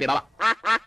Tararara,